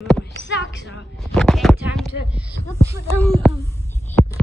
my socks are. Okay, time to look for them. Um,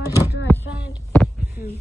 after I find, um, hmm.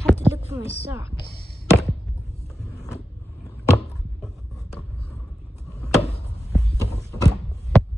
have to look for my socks.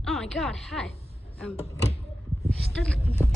Oh my god, hi. Um, still looking for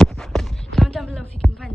Comment down below if you can find